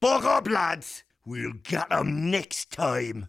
Buck up, lads. We'll get 'em next time.